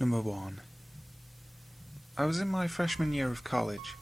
Number 1 I was in my freshman year of college,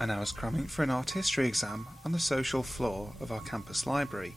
and I was cramming for an art history exam on the social floor of our campus library.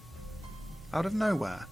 Out of nowhere,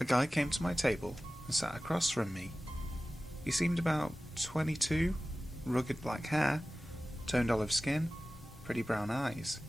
a guy came to my table and sat across from me. He seemed about 22, rugged black hair, toned olive skin, pretty brown eyes.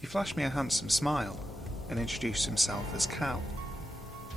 He flashed me a handsome smile and introduced himself as Cal.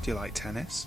Do you like tennis?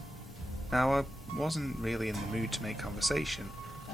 Now, I wasn't really in the mood to make conversation,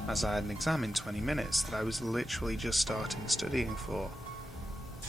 as I had an exam in 20 minutes that I was literally just starting studying for.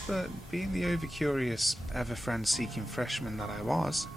But being the overcurious, ever friend seeking freshman that I was,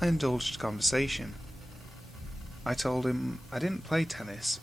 I indulged conversation. I told him I didn't play tennis,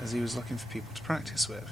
as he was looking for people to practice with,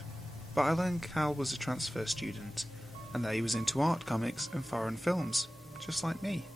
but I learned Cal was a transfer student, and that he was into art comics and foreign films, just like me.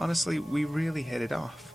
Honestly, we really hit it off,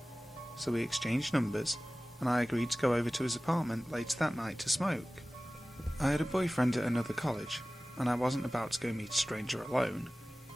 so we exchanged numbers, and I agreed to go over to his apartment later that night to smoke. I had a boyfriend at another college, and I wasn't about to go meet a stranger alone,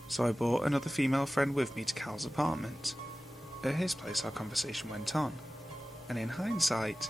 so I brought another female friend with me to Cal's apartment. At his place, our conversation went on, and in hindsight,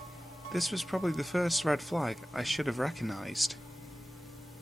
this was probably the first red flag I should have recognised.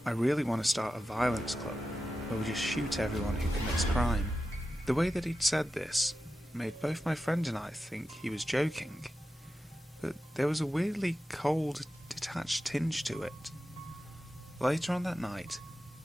I really want to start a violence club where we just shoot everyone who commits crime. The way that he'd said this made both my friend and I think he was joking, but there was a weirdly cold, detached tinge to it. Later on that night,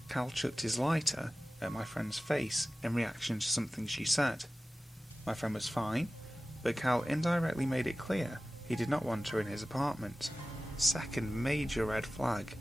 Cal chucked his lighter at my friend's face in reaction to something she said. My friend was fine, but Cal indirectly made it clear he did not want her in his apartment. Second major red flag.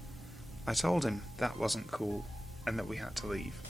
I told him that wasn't cool and that we had to leave.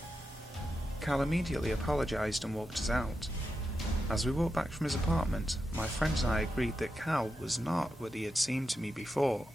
Cal immediately apologised and walked us out. As we walked back from his apartment, my friends and I agreed that Cal was not what he had seemed to me before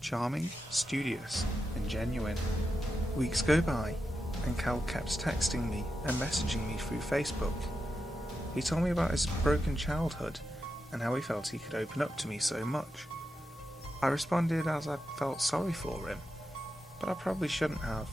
charming, studious, and genuine. Weeks go by, and Cal kept texting me and messaging me through Facebook. He told me about his broken childhood and how he felt he could open up to me so much. I responded as I felt sorry for him, but I probably shouldn't have.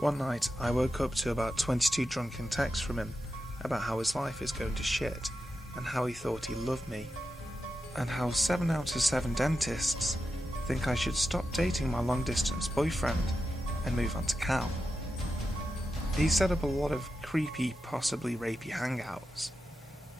One night, I woke up to about 22 drunken texts from him about how his life is going to shit and how he thought he loved me, and how 7 out of 7 dentists think I should stop dating my long distance boyfriend and move on to Cal. He set up a lot of creepy, possibly rapey hangouts.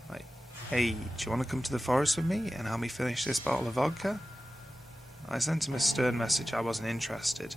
Like, hey, do you want to come to the forest with me and help me finish this bottle of vodka? I sent him a stern message I wasn't interested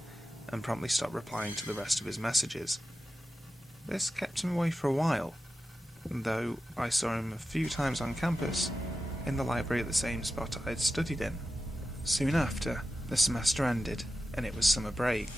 and promptly stopped replying to the rest of his messages. This kept him away for a while, though I saw him a few times on campus, in the library at the same spot I had studied in. Soon after, the semester ended, and it was summer break.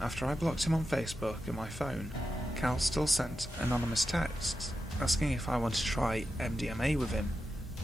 After I blocked him on Facebook and my phone, Cal still sent anonymous texts asking if I wanted to try MDMA with him,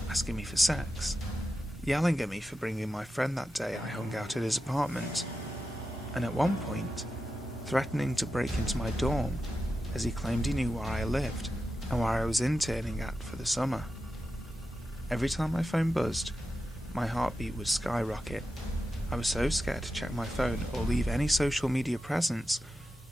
asking me for sex, yelling at me for bringing my friend that day I hung out at his apartment, and at one point, threatening to break into my dorm as he claimed he knew where I lived and where I was interning at for the summer. Every time my phone buzzed, my heartbeat would skyrocket. I was so scared to check my phone or leave any social media presence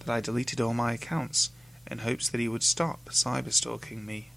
that I deleted all my accounts in hopes that he would stop cyberstalking me.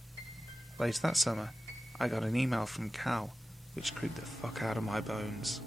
Later that summer, I got an email from Cal, which creeped the fuck out of my bones.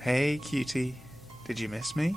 Hey, cutie, did you miss me?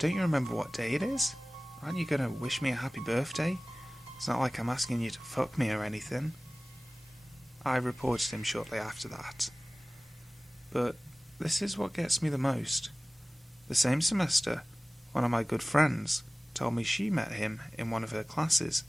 Don't you remember what day it is? Aren't you gonna wish me a happy birthday? It's not like I'm asking you to fuck me or anything. I reported him shortly after that. But this is what gets me the most. The same semester, one of my good friends told me she met him in one of her classes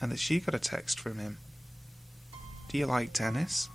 and that she got a text from him. Do you like tennis?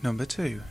Number two.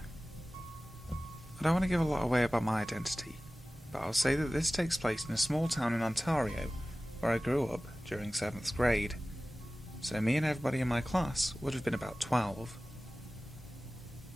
I don't want to give a lot away about my identity, but I'll say that this takes place in a small town in Ontario where I grew up during seventh grade so me and everybody in my class would have been about 12.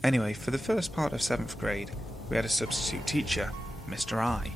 Anyway, for the first part of 7th grade, we had a substitute teacher, Mr. I,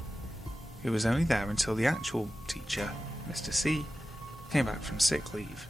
who was only there until the actual teacher, Mr. C, came back from sick leave,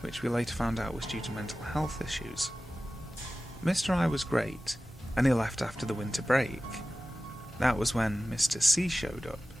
which we later found out was due to mental health issues. Mr. I was great, and he left after the winter break. That was when Mr. C showed up.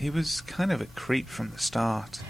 He was kind of a creep from the start.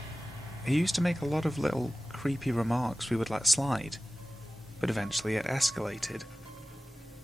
He used to make a lot of little creepy remarks we would let slide, but eventually it escalated.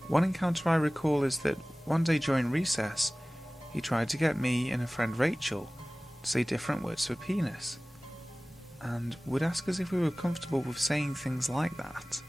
One encounter I recall is that one day during recess, he tried to get me and a friend Rachel to say different words for penis, and would ask us if we were comfortable with saying things like that.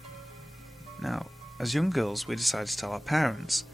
Now, as young girls, we decided to tell our parents,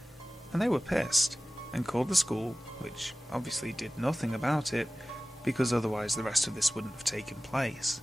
and they were pissed and called the school, which obviously did nothing about it because otherwise the rest of this wouldn't have taken place.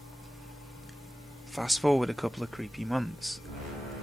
Fast forward a couple of creepy months,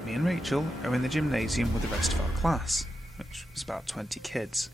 me and Rachel are in the gymnasium with the rest of our class, which was about 20 kids.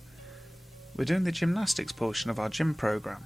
We're doing the gymnastics portion of our gym program.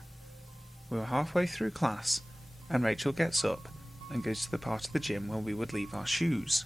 We were halfway through class, and Rachel gets up and goes to the part of the gym where we would leave our shoes.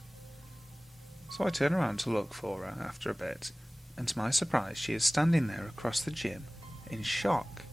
So I turn around to look for her after a bit, and to my surprise, she is standing there across the gym in shock,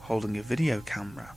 holding a video camera.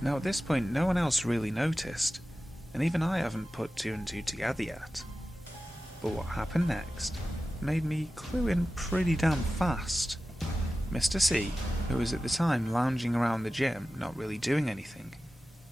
Now, at this point, no one else really noticed, and even I haven't put two and two together yet. But what happened next made me clue in pretty damn fast. Mr. C, who was at the time lounging around the gym, not really doing anything,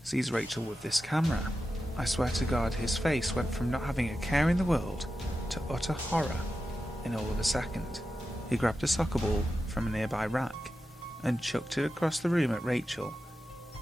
sees Rachel with this camera. I swear to God, his face went from not having a care in the world to utter horror in all of a second. He grabbed a soccer ball from a nearby rack and chucked it across the room at Rachel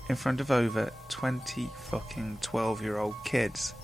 in front of over 20 fucking 12 year old kids.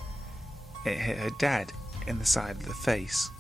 It hit her dead in the side of the face.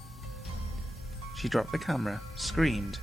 She dropped the camera, screamed,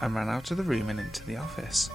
and ran out of the room and into the office.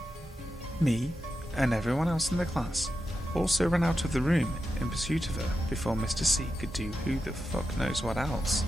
Me and everyone else in the class also ran out of the room in pursuit of her before Mr. C could do who the fuck knows what else.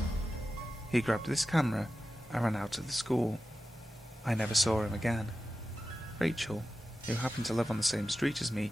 He grabbed this camera and ran out of the school. I never saw him again. Rachel who happened to live on the same street as me,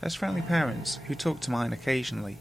has friendly parents who talk to mine occasionally.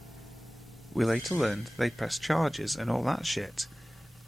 We later learned they pressed charges and all that shit,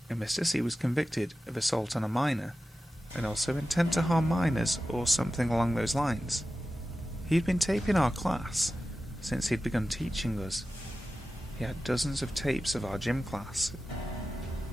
and Mr. C was convicted of assault on a minor, and also intent to harm minors or something along those lines. He'd been taping our class since he'd begun teaching us. He had dozens of tapes of our gym class.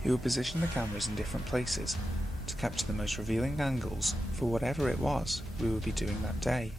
He would position the cameras in different places to capture the most revealing angles for whatever it was we would be doing that day.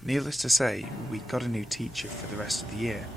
Needless to say, we got a new teacher for the rest of the year,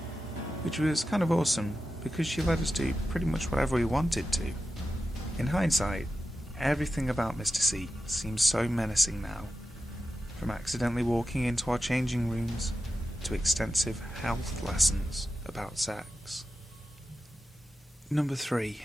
which was kind of awesome because she let us do pretty much whatever we wanted to. In hindsight, everything about Mr. C seems so menacing now. From accidentally walking into our changing rooms to extensive health lessons about sex. Number 3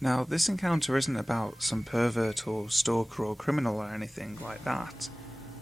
now, this encounter isn't about some pervert or stalker or criminal or anything like that,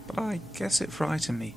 but I guess it frightened me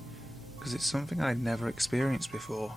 because it's something I'd never experienced before.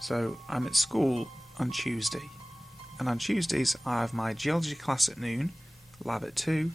So, I'm at school on Tuesday, and on Tuesdays I have my geology class at noon, lab at 2,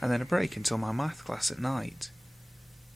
and then a break until my math class at night.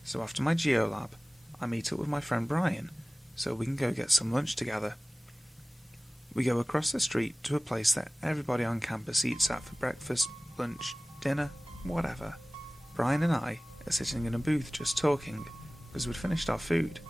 So, after my geo lab, I meet up with my friend Brian so we can go get some lunch together. We go across the street to a place that everybody on campus eats at for breakfast, lunch, dinner, whatever. Brian and I are sitting in a booth just talking because we'd finished our food.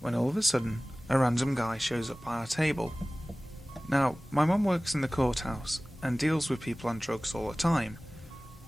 When all of a sudden, a random guy shows up by our table. Now, my mum works in the courthouse and deals with people on drugs all the time,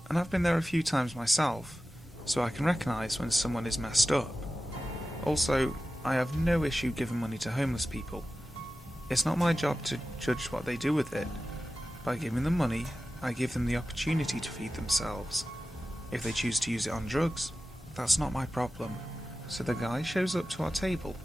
and I've been there a few times myself, so I can recognise when someone is messed up. Also, I have no issue giving money to homeless people it's not my job to judge what they do with it. By giving them money, I give them the opportunity to feed themselves. If they choose to use it on drugs, that's not my problem. So the guy shows up to our table,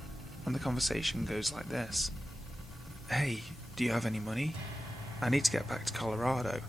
and the conversation goes like this Hey, do you have any money? I need to get back to Colorado,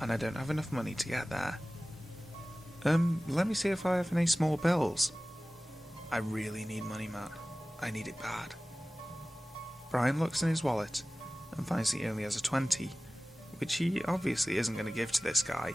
and I don't have enough money to get there. Um, let me see if I have any small bills. I really need money, man. I need it bad. Brian looks in his wallet and finds he only has a 20, which he obviously isn't going to give to this guy.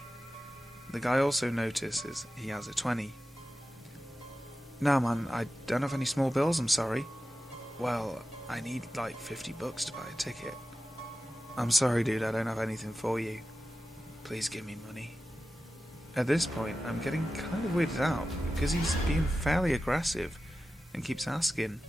The guy also notices he has a 20. No, man, I don't have any small bills, I'm sorry. Well, I need like 50 bucks to buy a ticket. I'm sorry, dude, I don't have anything for you. Please give me money. At this point, I'm getting kind of weirded out because he's being fairly aggressive and keeps asking,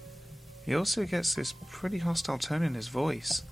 he also gets this pretty hostile tone in his voice.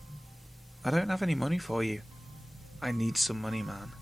I don't have any money for you. I need some money, man.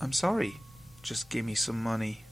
I'm sorry. Just give me some money.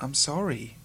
I'm sorry.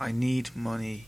I need money.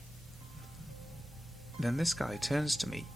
Then this guy turns to me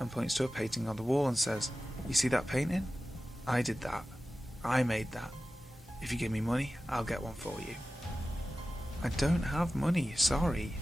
and points to a painting on the wall and says, You see that painting? I did that. I made that. If you give me money, I'll get one for you. I don't have money, sorry.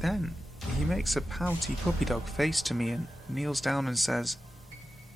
Then he makes a pouty puppy dog face to me and kneels down and says,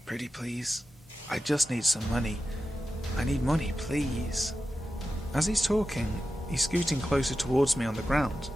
Pretty please, I just need some money. I need money, please. As he's talking, he's scooting closer towards me on the ground,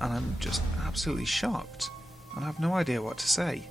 and I'm just absolutely shocked and have no idea what to say.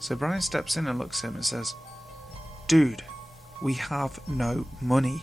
So Brian steps in and looks at him and says, Dude, we have no money.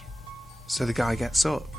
So the guy gets up,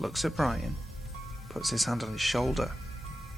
looks at Brian, puts his hand on his shoulder,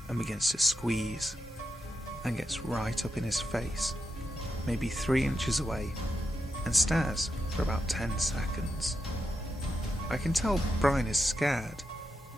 and begins to squeeze, and gets right up in his face, maybe three inches away, and stares for about 10 seconds. I can tell Brian is scared,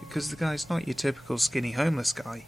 because the guy's not your typical skinny homeless guy.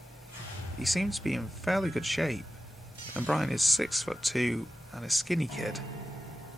He seems to be in fairly good shape, and Brian is six foot two and a skinny kid.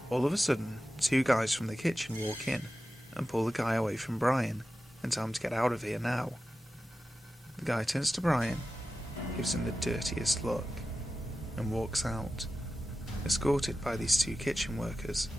All of a sudden, two guys from the kitchen walk in and pull the guy away from Brian and tell him to get out of here now. The guy turns to Brian, gives him the dirtiest look, and walks out, escorted by these two kitchen workers.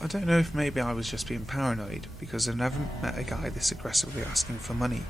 I don't know if maybe I was just being paranoid because I've never met a guy this aggressively asking for money,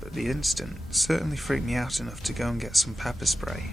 but the incident certainly freaked me out enough to go and get some pepper spray.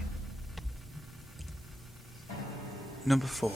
Number 4.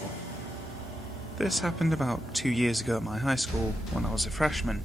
This happened about two years ago at my high school when I was a freshman.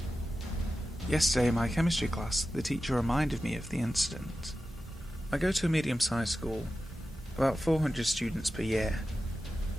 Yesterday in my chemistry class, the teacher reminded me of the incident. I go to a medium sized school, about 400 students per year.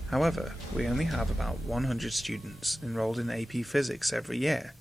However, we only have about 100 students enrolled in AP Physics every year,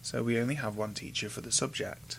so we only have one teacher for the subject.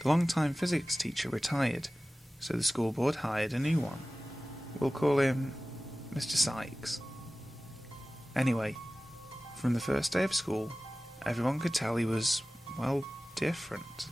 The long-time physics teacher retired, so the school board hired a new one. We'll call him Mr. Sykes. Anyway, from the first day of school, everyone could tell he was, well, different.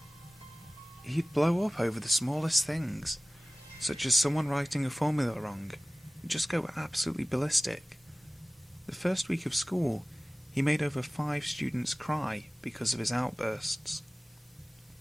He'd blow up over the smallest things, such as someone writing a formula wrong, and just go absolutely ballistic. The first week of school, he made over five students cry because of his outbursts.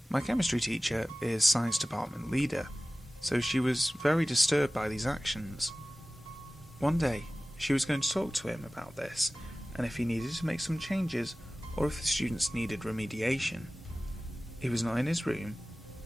My chemistry teacher is science department leader, so she was very disturbed by these actions. One day, she was going to talk to him about this, and if he needed to make some changes, or if the students needed remediation. He was not in his room,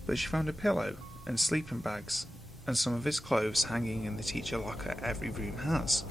but she found a pillow and sleeping bags and some of his clothes hanging in the teacher locker every room has.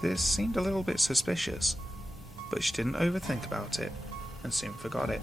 This seemed a little bit suspicious, but she didn't overthink about it and soon forgot it.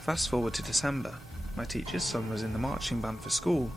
Fast forward to December, my teacher's son was in the marching band for school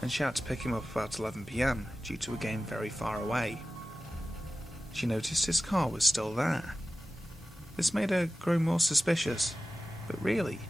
and she had to pick him up about 11pm due to a game very far away. She noticed his car was still there. This made her grow more suspicious, but really,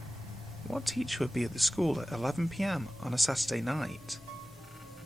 what teacher would be at the school at 11pm on a Saturday night?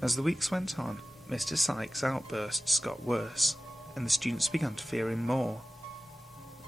As the weeks went on, Mr. Sykes' outbursts got worse, and the students began to fear him more.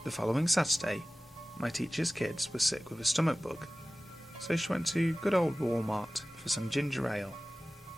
The following Saturday, my teacher's kids were sick with a stomach bug, so she went to good old Walmart for some ginger ale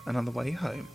and on the way home,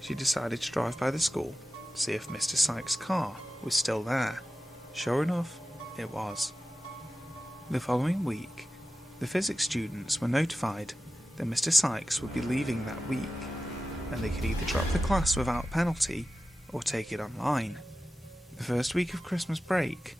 she decided to drive by the school to see if Mr. Sykes' car was still there. Sure enough, it was. The following week, the physics students were notified that Mr. Sykes would be leaving that week, and they could either drop the class without penalty or take it online. The first week of Christmas break,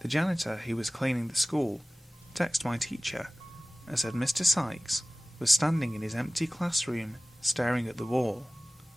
the janitor who was cleaning the school texted my teacher and said Mr. Sykes was standing in his empty classroom staring at the wall.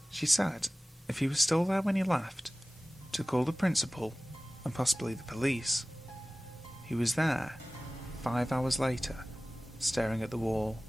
She said if he was still there when he left, to call the principal and possibly the police. He was there, five hours later, staring at the wall.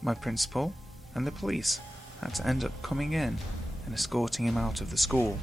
My principal and the police had to end up coming in and escorting him out of the school.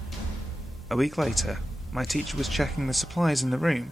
A week later, my teacher was checking the supplies in the room,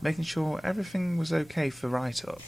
making sure everything was okay for write up.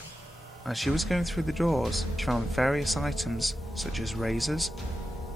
As she was going through the drawers, she found various items such as razors,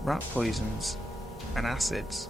rat poisons, and acids.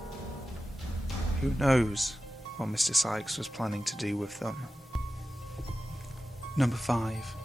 Who knows what Mr. Sykes was planning to do with them? Number 5.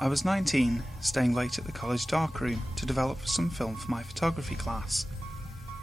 I was 19, staying late at the college darkroom to develop some film for my photography class.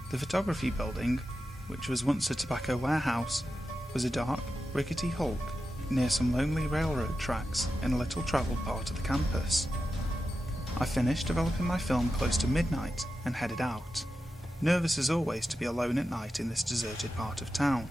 The photography building, which was once a tobacco warehouse, was a dark, rickety hulk near some lonely railroad tracks in a little travelled part of the campus. I finished developing my film close to midnight and headed out, nervous as always to be alone at night in this deserted part of town.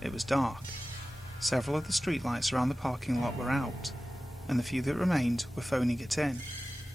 It was dark. Several of the streetlights around the parking lot were out, and the few that remained were phoning it in,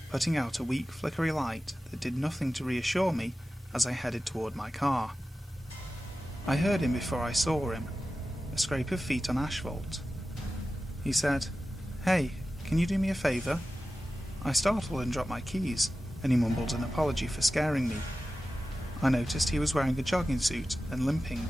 putting out a weak flickery light that did nothing to reassure me as I headed toward my car. I heard him before I saw him, a scrape of feet on asphalt. He said, Hey, can you do me a favour? I startled and dropped my keys, and he mumbled an apology for scaring me. I noticed he was wearing a jogging suit and limping.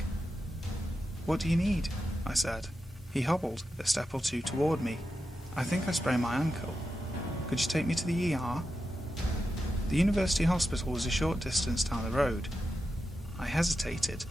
What do you need? I said. He hobbled a step or two toward me. I think I sprained my ankle. Could you take me to the ER? The university hospital was a short distance down the road. I hesitated.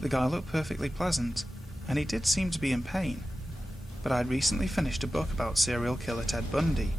The guy looked perfectly pleasant, and he did seem to be in pain. But I'd recently finished a book about serial killer Ted Bundy,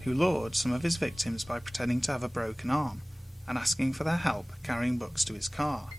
who lured some of his victims by pretending to have a broken arm and asking for their help carrying books to his car.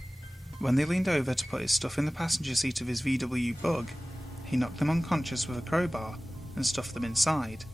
When they leaned over to put his stuff in the passenger seat of his VW bug, he knocked them unconscious with a crowbar and stuffed them inside.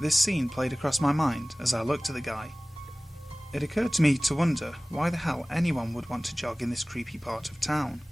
This scene played across my mind as I looked at the guy. It occurred to me to wonder why the hell anyone would want to jog in this creepy part of town.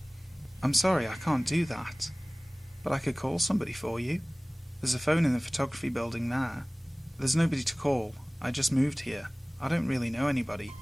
I'm sorry I can't do that, but I could call somebody for you. There's a phone in the photography building there. There's nobody to call. I just moved here. I don't really know anybody.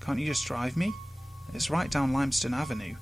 Can't you just drive me? It's right down Limestone Avenue.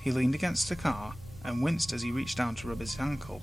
He leaned against a car and winced as he reached down to rub his ankle.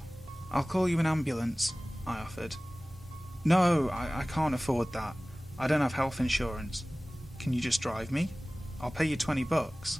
I'll call you an ambulance, I offered. No, I, I can't afford that. I don't have health insurance. Can you just drive me? I'll pay you twenty bucks.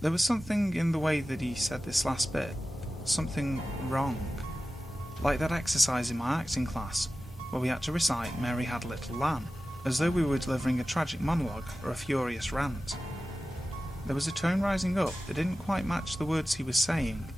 There was something in the way that he said this last bit. Something wrong. Like that exercise in my acting class, where we had to recite Mary Had a Little Lamb, as though we were delivering a tragic monologue or a furious rant. There was a tone rising up that didn't quite match the words he was saying,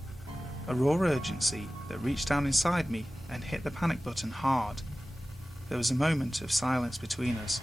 a raw urgency that reached down inside me and hit the panic button hard. There was a moment of silence between us.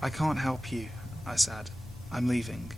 I can't help you, I said. I'm leaving.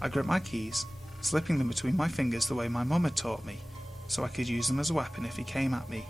I gripped my keys, slipping them between my fingers the way my mum had taught me, so I could use them as a weapon if he came at me.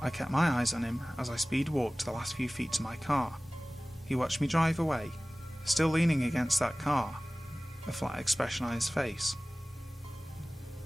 I kept my eyes on him as I speed walked the last few feet to my car. He watched me drive away, still leaning against that car, a flat expression on his face.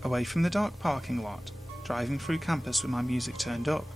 Away from the dark parking lot, driving through campus with my music turned up,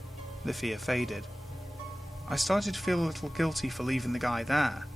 the fear faded. I started to feel a little guilty for leaving the guy there,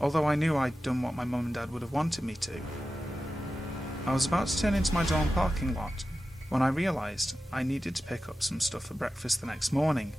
although I knew I'd done what my mum and dad would have wanted me to. I was about to turn into my dorm parking lot when I realised I needed to pick up some stuff for breakfast the next morning,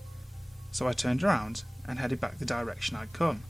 so I turned around and headed back the direction I'd come.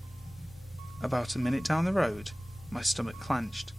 About a minute down the road, my stomach clenched.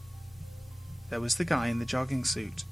There was the guy in the jogging suit,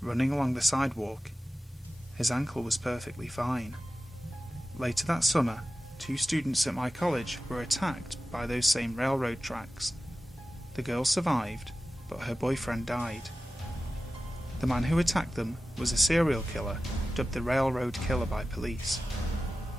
running along the sidewalk. His ankle was perfectly fine. Later that summer, two students at my college were attacked by those same railroad tracks. The girl survived, but her boyfriend died. The man who attacked them was a serial killer, dubbed the Railroad Killer by police.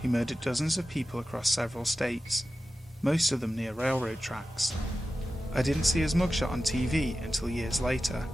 He murdered dozens of people across several states, most of them near railroad tracks. I didn't see his mugshot on TV until years later,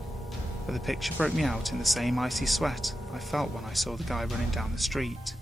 but the picture broke me out in the same icy sweat I felt when I saw the guy running down the street.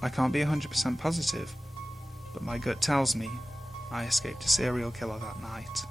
I can't be 100% positive, but my gut tells me I escaped a serial killer that night.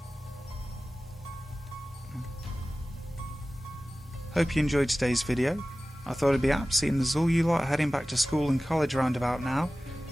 Hope you enjoyed today's video. I thought it'd be apt seeing as all you lot heading back to school and college round about now,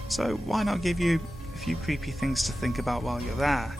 so why not give you a few creepy things to think about while you're there.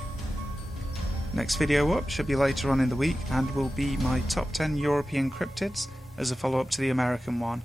Next video up should be later on in the week and will be my top 10 European cryptids as a follow up to the American one.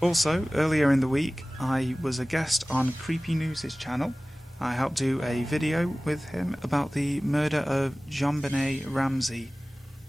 Also, earlier in the week, I was a guest on Creepy News' channel. I helped do a video with him about the murder of JonBenét Ramsey,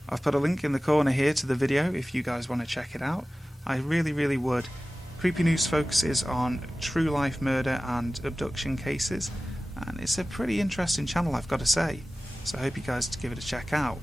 I've put a link in the corner here to the video if you guys want to check it out. I really, really would. Creepy News focuses on true life murder and abduction cases, and it's a pretty interesting channel, I've got to say. So I hope you guys give it a check out.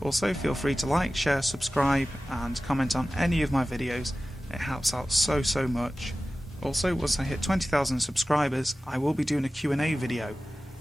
Also, feel free to like, share, subscribe, and comment on any of my videos. It helps out so, so much. Also, once I hit 20,000 subscribers, I will be doing a Q&A video.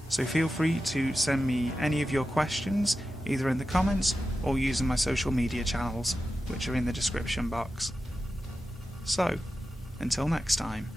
So feel free to send me any of your questions either in the comments or using my social media channels, which are in the description box. So, until next time,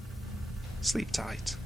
Sleep tight.